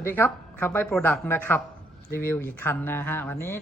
วัสดีครับขับไบโปรดักต์นะครับ รีวิวอีกคันนะฮะ วันนี้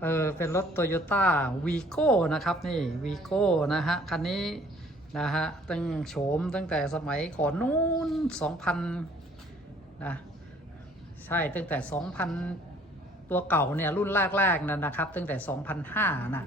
เออเป็นรถ Toyota v ีโก้นะครับ นี่ v ีโก้นะฮะ คันนี้นะฮะตั้งโฉมตั้งแต่สมัยก่อนนู้น2000นะใช่ตั้งแต่ 2000 ตัวเก่าเนี่ย รุ่นแรกๆนั่นนะครับ ตั้งแต่ 2005นะ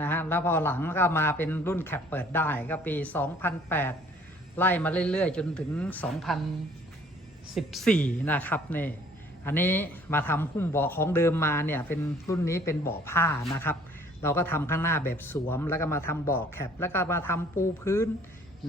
นะฮะแล้วพอหลังก็มาเป็นรุ่นแคปเปิดได้ก็ปี 2008 ไล่มาเรื่อยๆ จนถึง 14 นะครับนี่อันนี้มาทำหุ้มเบาะของเดิมมาเนี่ยเป็นรุ่นนี้เป็นเบาะผ้านะครับ เราก็ทำข้างหน้าแบบสวม แล้วก็มาทำเบาะแคปแล้วก็มาทำปูพื้น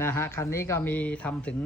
นะฮะคันนี้ก็มีทำถึง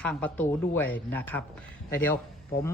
ข้างประตูด้วยนะครับ แต่เดี๋ยวผม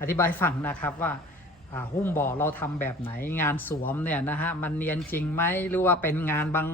อธิบายให้ฟังนะครับว่าหุ้มเบาะเราทำแบบไหนงานสวมเนี่ยนะฮะมันเนียนจริงไหมหรือว่าเป็นงานบาง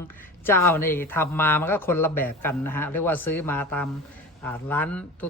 เจ้านี่ทำมามันก็คนละแบบกันนะฮะเรียกว่าซื้อมาตาม ร้าน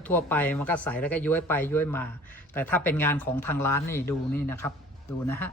ทั่วๆไปมันก็ใส่แล้วก็ย้วยไปย้วยมา แต่ถ้าเป็นงานของทางร้านนี่ดูนี่นะครับ ดูนะฮะ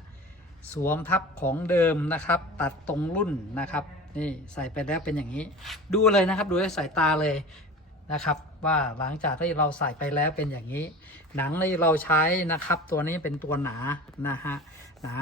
สวมทับของเดิมนะครับ ตัดตรงรุ่นนะครับ นี่ใส่ไปแล้วเป็นอย่างนี้ ดูเลยนะครับดูด้วยสายตาเลยนะครับว่าหลังจากที่เราใส่ไปแล้วเป็นอย่างนี้ หนังที่เราใช้นะครับ ตัวนี้เป็นตัวหนานะฮะหนา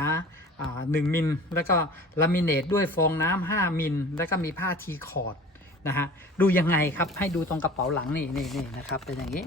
หนึ่งมิลแล้วก็ลามิเนตด้วยฟองน้ำห้ามิลแล้วก็มีผ้าทีคอร์ด นะฮะดูยังไงครับให้ดูตรงกระเป๋าหลังนี่นี่นี่นะครับเป็นอย่างนี้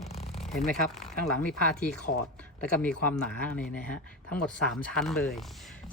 เห็นไหมครับ ข้างหลังมีผ้าทีคอร์ดแล้วก็มีความหนานี่นะฮะทั้งหมด 3 ชั้นเลย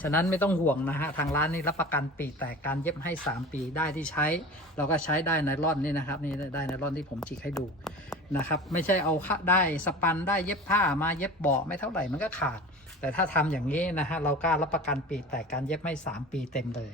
ฉะนั้นไม่ต้องห่วงนะฮะทางร้านนี่รับประกันปีแตกการเย็บให้ 3 ปีได้ที่ใช้ เราก็ใช้ได้ในร่อนนี่นะครับนี่ได้ในร่อนที่ผมฉีกให้ดูนะครับไม่ใช่เอาได้สปันได้เย็บผ้ามาเย็บเบาะไม่เท่าไหร่มันก็ขาด แต่ถ้าทำอย่างนี้นะฮะเรากล้ารับประกันปีแต่การเย็บให้ 3 ปีเต็มเลย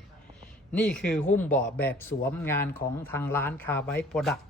นี่คือหุ้มเบาะแบบสวมงานของทางร้านคาร์ไบโปรดักต์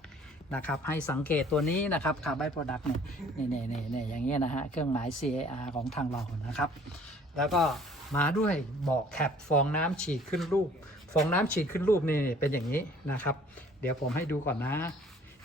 นะครับให้สังเกตตัวนี้นะครับคาร์ไบโปรดักต์เนี่ยนี่นี่นี่นี่อย่างเงี้ยนะฮะเครื่องหมาย CAR ของทางเรานะครับ แล้วก็มาด้วยเบาะแคปฟองน้ำฉีดขึ้นรูป ฟองน้ำฉีดขึ้นรูปนี่เป็นอย่างนี้นะครับ เดี๋ยวผมให้ดูก่อนนะ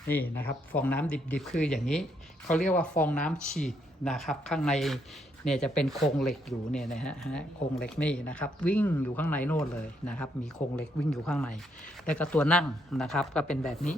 นี่นะครับฟองน้ำดิบๆคืออย่างนี้เขาเรียกว่าฟองน้ำฉีดนะครับ ข้างใน เนี่ยจะเป็นโครงเหล็กอยู่เนี่ยนะฮะโครงเหล็กนี่นะครับ วิ่งอยู่ข้างในโน่นเลยนะครับ มีโครงเหล็กวิ่งอยู่ข้างใน แล้วก็ตัวนั่งนะครับ ก็เป็นแบบนี้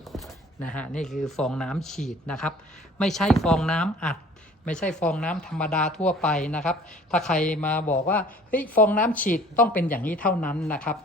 นะฮะนี่คือฟองน้ำฉีดนะครับ ไม่ใช่ฟองน้ำอัด ไม่ใช่ฟองน้ำธรรมดาทั่วไปนะครับ ถ้าใครมาบอกว่าเฮ้ยฟองน้ำฉีดต้องเป็นอย่างนี้เท่านั้นนะครับ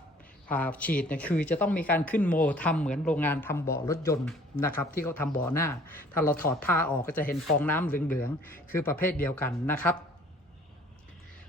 ฉีดเนี่ยคือจะต้องมีการขึ้นโมทำเหมือนโรงงานทำเบาะรถยนต์นะครับ ที่เขาทำเบาะหน้า ถ้าเราถอดผ้าออกก็จะเห็นฟองน้ำเหลืองๆคือประเภทเดียวกันนะครับ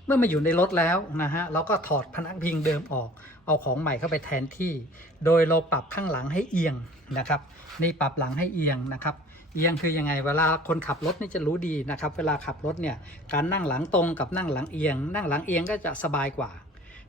เมื่อมาอยู่ในรถแล้วนะฮะเราก็ถอดพนักพิงเดิมออก เอาของใหม่เข้าไปแทนที่ โดยเราปรับข้างหลังให้เอียงนะครับ นี่ปรับหลังให้เอียงนะครับเอียงคือยังไงเวลาคนขับรถนี่จะรู้ดีนะครับ เวลาขับรถเนี่ยการนั่งหลังตรงกับนั่งหลังเอียง นั่งหลังเอียงก็จะสบายกว่า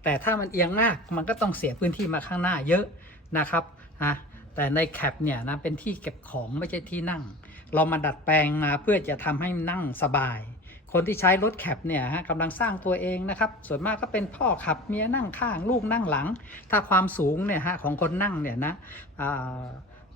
แต่ถ้ามันเอียงมากมันก็ต้องเสียพื้นที่มาข้างหน้าเยอะนะครับนะแต่ในแคปเนี่ยนะเป็นที่เก็บของไม่ใช่ที่นั่ง เรามาดัดแปลงมาเพื่อจะทำให้นั่งสบาย คนที่ใช้รถแคปเนี่ยฮะกำลังสร้างตัวเองนะครับ ส่วนมากก็เป็นพ่อขับเมียนั่งข้างลูกนั่งหลัง ถ้าความสูงเนี่ยฮะของคนนั่งเนี่ยนะ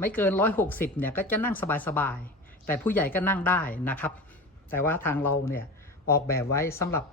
ไม่เกิน 160เนี่ยก็จะนั่งสบายๆ แต่ผู้ใหญ่ก็นั่งได้นะครับ แต่ว่าทางเราเนี่ยออกแบบไว้สำหรับ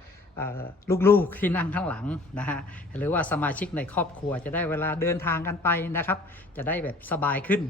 ลูกๆที่นั่งข้างหลังนะฮะหรือว่าสมาชิกในครอบครัวจะได้เวลาเดินทางกันไปนะครับ จะได้แบบสบายขึ้น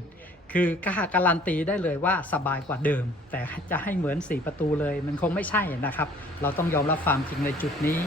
คือกล้าการันตีได้เลยว่าสบายกว่าเดิม แต่จะให้เหมือน 4 ประตูเลย มันคงไม่ใช่นะครับ เราต้องยอมรับความจริงในจุดนี้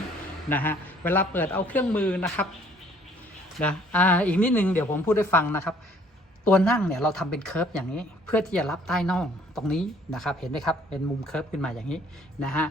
นะฮะเวลาเปิดเอาเครื่องมือนะครับนะอ่าอีกนิดนึงเดี๋ยวผมพูดให้ฟังนะครับ ตัวนั่งเนี่ยเราทำเป็นเคิร์ฟอย่างนี้ เพื่อที่จะรับใต้น่องตรงนี้นะครับ เห็นไหมครับเป็นมุมเคิร์ฟขึ้นมาอย่างนี้นะฮะ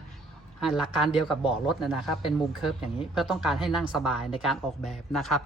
หลักการเดียวกับเบาะรถนะครับ เป็นมุมเคิร์ฟอย่างนี้ เพื่อต้องการให้นั่งสบายในการออกแบบนะครับ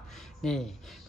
นี่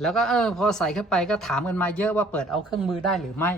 แล้วก็เออพอใส่เข้าไปก็ถามกันมาเยอะว่าเปิดเอาเครื่องมือได้หรือไม่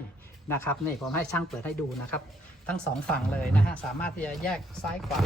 นะครับ นี่ผมให้ช่างเปิดให้ดูนะครับ ทั้งสองฝั่งเลยนะฮะสามารถที่จะแยกซ้ายขวา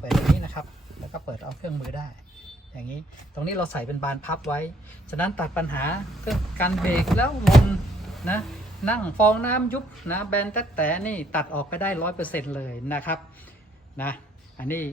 เปิดอย่างนี้นะครับ แล้วก็เปิดเอาเครื่องมือได้ อย่างนี้ ตรงนี้เราใส่เป็นบานพับไว้ ฉะนั้นตัดปัญหาเรื่องการเบรกแล้วลนนะนั่งฟองน้ำยุบนะแบนแต่แต่นี่ตัดออกไปได้ร้อยเปอร์เซ็นต์เลยนะครับนะ อันนี้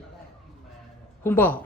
คุณบอก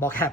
บอกแคบ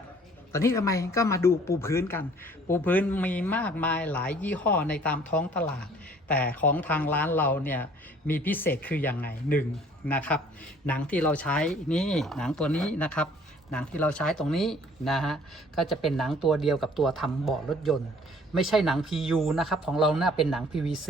ตอนนี้ทำไมก็มาดูปูพื้นกัน ปูพื้นมีมากมายหลายยี่ห้อในตามท้องตลาด แต่ของทางร้านเราเนี่ยมีพิเศษคืออย่างไงหนึ่งนะครับ หนังที่เราใช้นี่หนังตัวนี้นะครับ หนังที่เราใช้ตรงนี้นะฮะก็จะเป็นหนังตัวเดียวกับตัวทำเบาะรถยนต์ ไม่ใช่หนัง PU นะครับของเราน่าเป็นหนัง PVC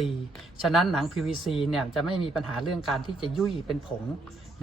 ฉะนั้นหนัง PVC เนี่ยจะไม่มีปัญหาเรื่องการที่จะยุ่ยเป็นผง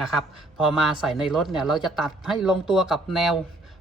นะครับพอมาใส่ในรถเนี่ยเราจะตัดให้ลงตัวกับแนว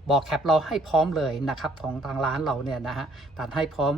บอกแคปเราให้พร้อมเลยนะครับของทางร้านเราเนี่ยนะฮะตัดให้พร้อม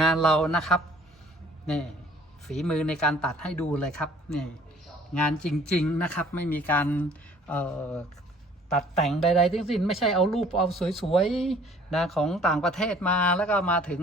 งานเรานะครับนี่ฝีมือในการตัดให้ดูเลยครับนี่งานจริง ๆนะครับไม่มีการเอ่อ ตัดแต่งใดๆทั้งสิ้นไม่ใช่เอารูปเอาสวยๆนะของต่างประเทศมาแล้วก็มาถึง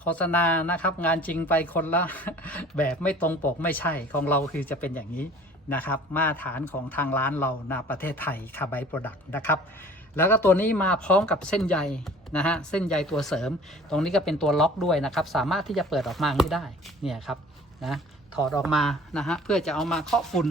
โฆษณานะครับ งานจริงไปคนละแบบไม่ตรงปกไม่ใช่ของเราคือจะเป็นอย่างนี้นะครับ มาตรฐานของทางร้านเรานประเทศไทยคาไบโปรดักต์นะครับ แล้วก็ตัวนี้มาพร้อมกับเส้นใยนะฮะเส้นใยตัวเสริม ตรงนี้ก็เป็นตัวล็อกด้วยนะครับ สามารถที่จะเปิดออกมาอย่ได้เนี่ยครับนะถอดออกมานะฮะเพื่อจะเอามาเคาะฝุ่น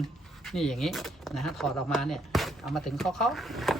นี่อย่างนี้นะฮะถอดออกมาเนี่ย เอามาถึงเคาะเขา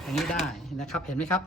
อย่างนี้ได้นะครับเห็นไหมครับ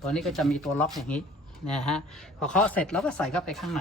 ตัวนี้ก็จะมีตัวล็อกอย่างนี้นะฮะพอเคาะเสร็จเราก็ใส่เข้าไปข้างใน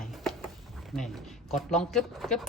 นี่กดลองกึ๊บกึ๊บ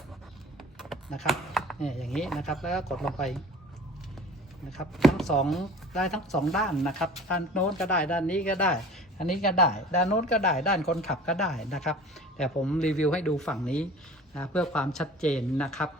นะครับนี่อย่างนี้นะครับแล้วก็กดลงไปนะครับทั้งสองได้ทั้งสองด้านนะครับด้านโน้นก็ได้ด้านนี้ก็ได้ อันนี้ก็ได้ ด้านโน้นก็ได้ ด้านคนขับก็ได้นะครับ แต่ผมรีวิวให้ดูฝั่งนี้นะเพื่อความชัดเจนนะครับ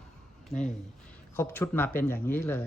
นี่ ครบชุดมาเป็นอย่างนี้เลย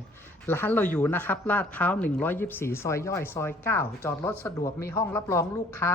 ร้านเราอยู่นะครับ ลาดพร้าว 124 ซอยย่อย ซอย 9 จอดรถสะดวกมีห้องรับรองลูกค้า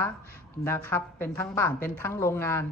นะครับ เป็นทั้งบ้านเป็นทั้งโรงงาน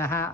นะฮะ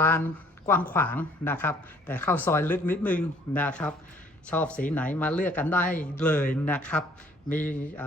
ลานกว้างขวางนะครับ แต่เข้าซอยลึกนิดนึงนะครับ ชอบสีไหนมาเลือกกันได้เลยนะครับ มี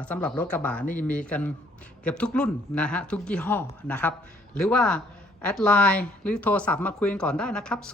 สำหรับรถกระบะนี่มีกันเกือบทุกรุ่นนะฮะทุกยี่ห้อนะครับ หรือว่าแอดไลน์หรือโทรศัพท์มาคุยกันก่อนได้นะครับ 0917099960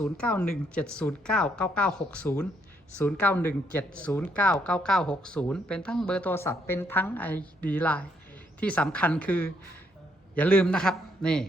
0917099960 เป็นทั้งเบอร์โทรศัพท์เป็นทั้ง ID Line ที่สำคัญคือ อย่าลืมนะครับ นี่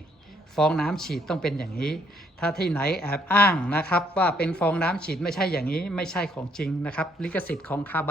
ฟองน้ำฉีดต้องเป็นอย่างนี้ ถ้าที่ไหนแอบอ้างนะครับ ว่าเป็นฟองน้ำฉีดไม่ใช่อย่างนี้ไม่ใช่ของจริงนะครับ ลิขสิทธิ์ของคาไบ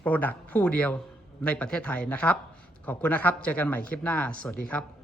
โปรดักต์ผู้เดียวในประเทศไทยนะครับ ขอบคุณนะครับ เจอกันใหม่คลิปหน้า สวัสดีครับ